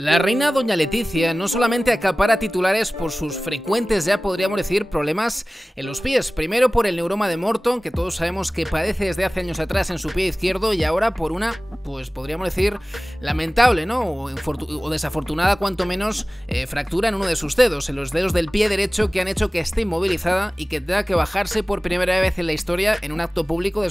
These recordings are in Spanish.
La reina Doña Leticia no solamente acapara titulares por sus frecuentes, ya podríamos decir, problemas en los pies. Primero por el neuroma de Morton, que todos sabemos que padece desde hace años atrás en su pie izquierdo, y ahora por una, pues podríamos decir, lamentable, ¿no? O, desafortunada, cuanto menos, eh, fractura en uno de sus dedos, en los dedos del pie derecho, que han hecho que esté inmovilizada y que tenga que bajarse por primera vez en la historia en un acto público de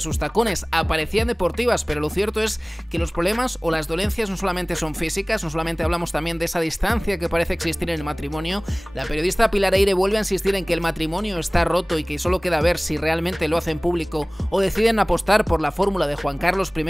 sus tacones. Aparecían deportivas, pero lo cierto es que los problemas o las dolencias no solamente son físicas, no solamente hablamos también de esa distancia que parece existir en el matrimonio, la periodista Pilar Eire vuelve a insistir en que el matrimonio está roto y que solo queda ver si realmente lo hacen público o deciden apostar por la fórmula de Juan Carlos I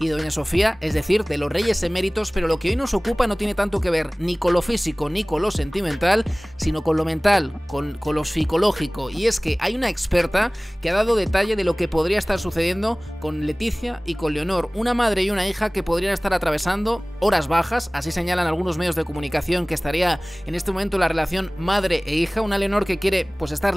y Doña Sofía, es decir, de los reyes eméritos, pero lo que hoy nos ocupa no tiene tanto que ver ni con lo físico ni con lo sentimental, sino con lo mental, con, con lo psicológico. Y es que hay una experta que ha dado detalle de lo que podría estar sucediendo con Leticia y con Leonor, una madre y una hija que podrían estar atravesando horas bajas, así señalan algunos medios de comunicación que estaría en este momento la relación madre e hija, una Leonor que quiere pues estar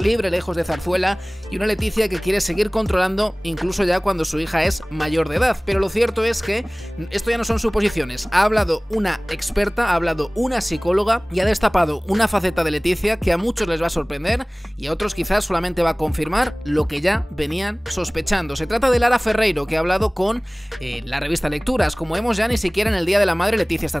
libre lejos de Zarzuela y una Leticia que quiere seguir controlando incluso ya cuando su hija es mayor de edad. Pero lo cierto es que esto ya no son suposiciones. Ha hablado una experta, ha hablado una psicóloga y ha destapado una faceta de Leticia que a muchos les va a sorprender y a otros quizás solamente va a confirmar lo que ya venían sospechando. Se trata de Lara Ferreiro que ha hablado con eh, la revista Lecturas. Como vemos ya ni siquiera en el Día de la Madre Leticia está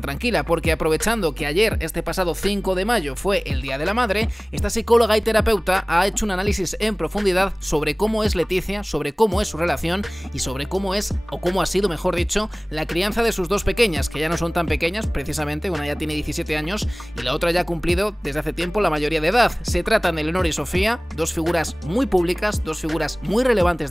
tranquila porque aprovechando que ayer, este pasado 5 de mayo, fue el Día de la Madre, esta psicóloga y terapeuta ha hecho un análisis en profundidad sobre cómo es Leticia, sobre cómo es su relación y sobre cómo es, o cómo ha sido, mejor dicho, la crianza de sus dos pequeñas, que ya no son tan pequeñas, precisamente, una ya tiene 17 años y la otra ya ha cumplido desde hace tiempo la mayoría de edad. Se tratan de Leonor y Sofía, dos figuras muy públicas, dos figuras muy relevantes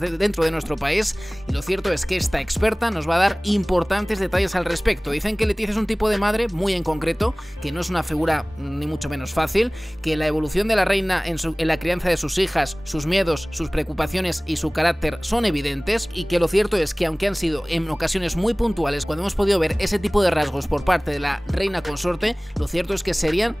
dentro de nuestro país, y lo cierto es que esta experta nos va a dar importantes detalles al respecto. Dicen que Leticia es un tipo de madre muy en concreto, que no es una figura ni mucho menos fácil, que la evolución de la reina en, la crianza de sus hijas, sus miedos, sus preocupaciones y su carácter son evidentes, y que lo cierto es que aunque han sido en ocasiones muy puntuales, cuando hemos podido ver ese tipo de rasgos por parte de la reina consorte, lo cierto es que serían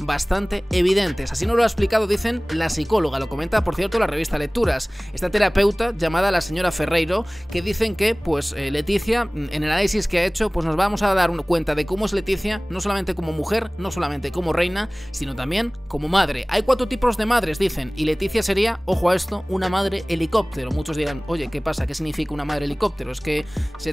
bastante evidentes. Así nos lo ha explicado, dicen, la psicóloga, lo comenta por cierto la revista Lecturas, esta terapeuta llamada la señora Ferreiro, que dicen que pues eh, Leticia, en el análisis que ha hecho, pues nos vamos a dar cuenta de cómo es Leticia, solamente como mujer, no solamente como reina, sino también como madre. Hay cuatro tipos de madres, dicen, y Leticia sería, ojo a esto, una madre helicóptero. Muchos dirán, oye, ¿qué pasa? ¿Qué significa una madre helicóptero? ¿Es que se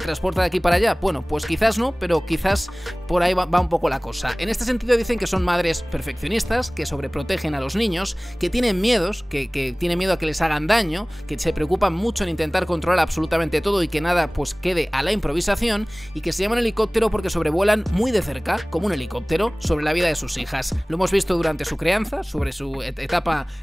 transporta de aquí para allá? Bueno, pues quizás no, pero quizás por ahí va, un poco la cosa. En este sentido dicen que son madres perfeccionistas, que sobreprotegen a los niños, que tienen miedos, que, que tienen miedo a que les hagan daño, que se preocupan mucho en intentar controlar absolutamente todo y que nada pues quede a la improvisación, y que se llaman helicóptero porque sobrevuelan muy de cerca, como un helicóptero, sobre la vida de sus hijas. Lo hemos visto durante su crianza, sobre su etapa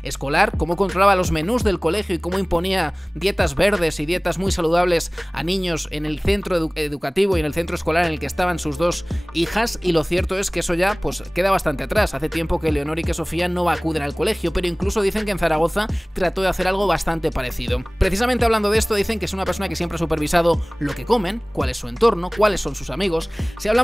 escolar, cómo controlaba los menús del colegio y cómo imponía dietas verdes y dietas muy saludables a niños en el centro educativo y en el centro escolar en el que estaban sus dos hijas. Y lo cierto es que eso ya pues queda bastante atrás. Hace tiempo que Leonor y que Sofía no acuden al colegio, pero incluso dicen que en Zaragoza trató de hacer algo bastante parecido. Precisamente hablando de esto, dicen que es una persona que siempre ha supervisado lo que comen, cuál es su entorno, cuáles son sus amigos. Se habla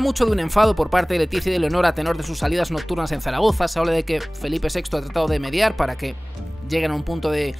mucho de un enfado por parte de Leticia y de Leonor a tenor de sus salidas nocturnas en Zaragoza. Se habla de que Felipe VI ha tratado de mediar para que lleguen a un punto de,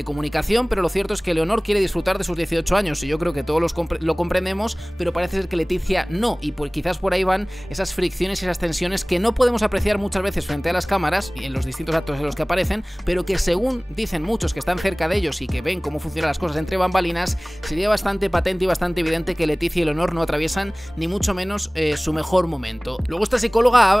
comunicación, pero lo cierto es que Leonor quiere disfrutar de sus 18 años y yo creo que todos los lo comprendemos, pero parece ser que Leticia no, y por, quizás por ahí van esas fricciones y esas tensiones que no podemos apreciar muchas veces frente a las cámaras y en los distintos actos en los que aparecen, pero que según dicen muchos que están cerca de ellos y que ven cómo funcionan las cosas entre bambalinas, sería bastante patente y bastante evidente que Leticia y Leonor no atraviesan ni mucho menos eh, su mejor momento. Luego esta psicóloga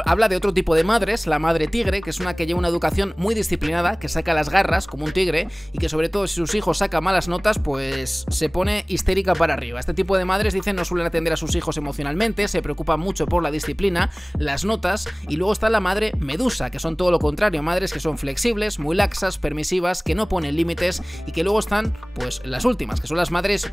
habla de otro tipo de madres, la madre tigre, que es una que lleva una educación muy disciplinada, que saca las ganas como un tigre, y que sobre todo si sus hijos sacan malas notas, pues se pone histérica para arriba. Este tipo de madres dicen no suelen atender a sus hijos emocionalmente, se preocupan mucho por la disciplina, las notas, y luego está la madre medusa, que son todo lo contrario, madres que son flexibles, muy laxas, permisivas, que no ponen límites, y que luego están, pues, las últimas, que son las madres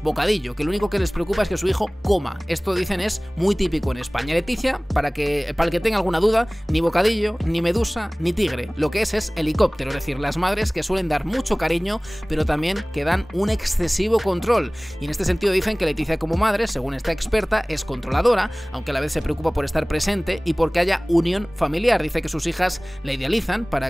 bocadillo, que lo único que les preocupa es que su hijo coma. Esto dicen es muy típico en España. Leticia, para que para el que tenga alguna duda, ni bocadillo, ni medusa, ni tigre. Lo que es es helicóptero, es decir, las madres que que suelen dar mucho cariño, pero también que dan un excesivo control. Y en este sentido dicen que Leticia como madre, según esta experta, es controladora, aunque a la vez se preocupa por estar presente y porque haya unión familiar. Dice que sus hijas la idealizan, para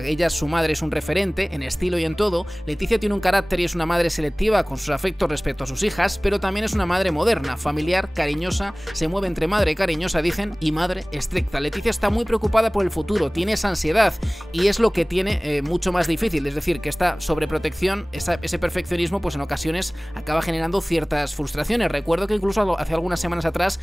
ellas su madre es un referente en estilo y en todo. Leticia tiene un carácter y es una madre selectiva con sus afectos respecto a sus hijas, pero también es una madre moderna, familiar, cariñosa, se mueve entre madre cariñosa, dicen, y madre estricta. Leticia está muy preocupada por el futuro, tiene esa ansiedad y es lo que tiene eh, mucho más difícil, es decir, que esta sobreprotección, ese perfeccionismo, pues en ocasiones acaba generando ciertas frustraciones. Recuerdo que incluso hace algunas semanas atrás,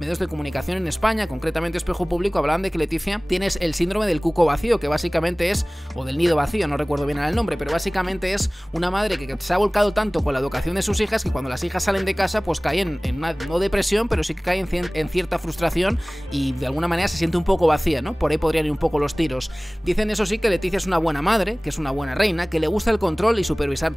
medios de comunicación en España, concretamente Espejo Público, hablaban de que Leticia tiene el síndrome del cuco vacío, que básicamente es, o del nido vacío, no recuerdo bien el nombre, pero básicamente es una madre que se ha volcado tanto con la educación de sus hijas que cuando las hijas salen de casa, pues caen en una, no depresión, pero sí que caen en cierta frustración y de alguna manera se siente un poco vacía, ¿no? Por ahí podrían ir un poco los tiros. Dicen eso sí que Leticia es una buena madre, que es una buena reina, que le gusta el control y supervisar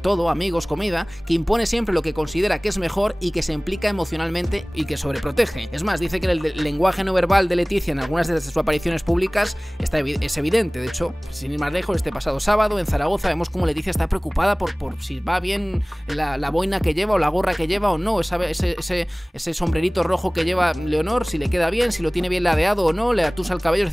todo, amigos, comida, que impone siempre lo que considera que es mejor y que se implica emocionalmente y que sobreprotege. Es más, dice que el lenguaje no verbal de Leticia en algunas de sus apariciones públicas está, es evidente. De hecho, sin ir más lejos, este pasado sábado en Zaragoza vemos como Leticia está preocupada por, por si va bien la, boina que lleva o la gorra que lleva o no, ese, ese, ese sombrerito rojo que lleva Leonor, si le queda bien, si lo tiene bien ladeado o no, le atusa el cabello. Es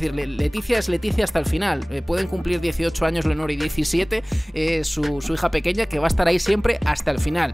decir, Leticia es Leticia hasta el final. Eh, pueden cumplir 18 años Leonor y 17, eh, su, su hija pequeña, que va a estar ahí siempre hasta el final.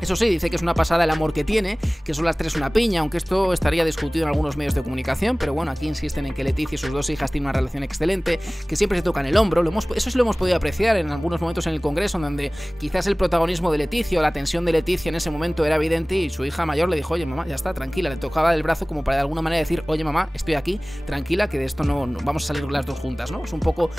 Eso sí, dice que es una pasada el amor que tiene, que son las tres una piña, aunque esto estaría discutido en algunos medios de comunicación, pero bueno, aquí insisten en que Leticia y sus dos hijas tienen una relación excelente, que siempre se tocan el hombro, lo eso sí lo hemos podido apreciar en algunos momentos en el Congreso, donde quizás el protagonismo de Leticia o la tensión de Leticia en ese momento era evidente y su hija mayor le dijo, oye mamá, ya está, tranquila, le tocaba el brazo como para de alguna manera decir, oye mamá, estoy aquí, tranquila, que de esto no, vamos a salir las dos juntas, ¿no? Es un poco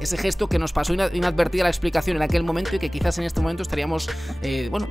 ese gesto que nos pasó inadvertida la explicación en aquel momento y que quizás en este momento estaríamos, eh, bueno,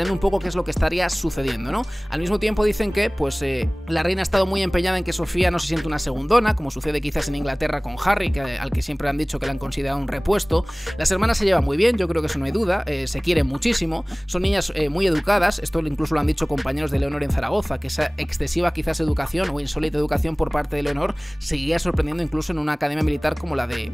un poco qué es lo que estaría sucediendo, ¿no? Al mismo tiempo dicen que, pues, eh, la reina ha estado muy empeñada en que Sofía no se siente una segundona, como sucede quizás en Inglaterra con Harry, al que siempre han dicho que le han considerado un repuesto. Las hermanas se llevan muy bien, yo creo que eso no hay duda, eh, se quieren muchísimo, son niñas eh, muy educadas, esto incluso lo han dicho compañeros de Leonor en Zaragoza, que esa excesiva quizás educación o insólita educación por parte de Leonor seguía sorprendiendo incluso en una academia militar como la de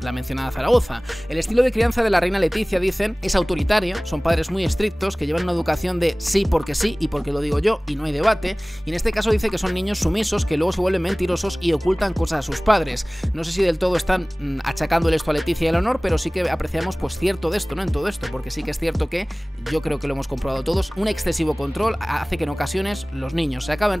la mencionada Zaragoza. El estilo de crianza de la reina Leticia, dicen, es autoritario, son padres muy estrictos que llevan una educación de sí porque sí y porque lo digo yo y no hay debate. Y en este caso dice que son niños sumisos que luego se vuelven mentirosos y ocultan cosas a sus padres. No sé si del todo están mm, achacándole esto a Leticia y a honor pero sí que apreciamos pues cierto de esto, ¿no? En todo esto, porque sí que es cierto que yo creo que lo hemos comprobado todos, un excesivo control hace que en ocasiones los niños se acaben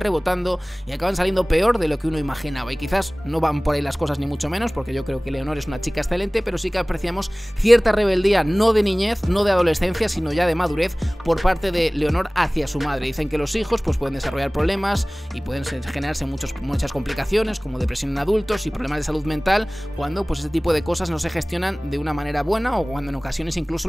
rebotando y acaban saliendo peor de lo que uno imaginaba. Y quizás no van por ahí las cosas ni mucho menos, porque yo creo que Leonor es una chica excelente, pero sí que apreciamos cierta rebeldía, no de niñez, no de adolescencia, sino ya de madurez por parte de Leonor hacia su madre. Dicen que los hijos pues, pueden desarrollar problemas y pueden generarse muchos, muchas complicaciones como depresión en adultos y problemas de salud mental cuando pues, este tipo de cosas no se gestionan de una manera buena o cuando en ocasiones incluso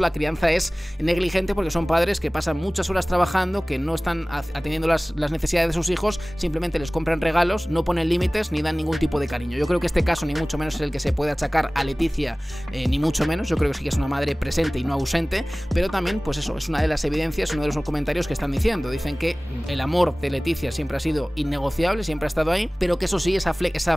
la crianza es negligente porque son padres que pasan muchas horas trabajando, que no están atendiendo las, necesidades de sus hijos, simplemente les compran regalos, no ponen límites ni dan ningún tipo de cariño. Yo creo que este caso ni mucho menos es el que se puede achacar a Leticia, eh, ni mucho menos. Yo creo que sí que es una madre presente y no ausente, pero también, pues eso, es una de las evidencias, uno los comentarios que están diciendo Dicen que el amor de Leticia siempre ha sido innegociable, siempre ha estado ahí, pero que eso sí, esa, esa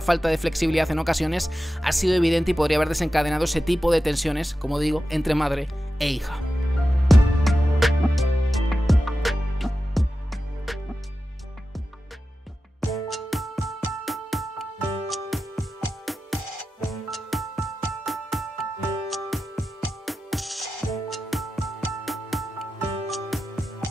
falta de flexibilidad en ocasiones ha sido evidente y podría haber desencadenado ese tipo de tensiones, como digo, entre madre e hija.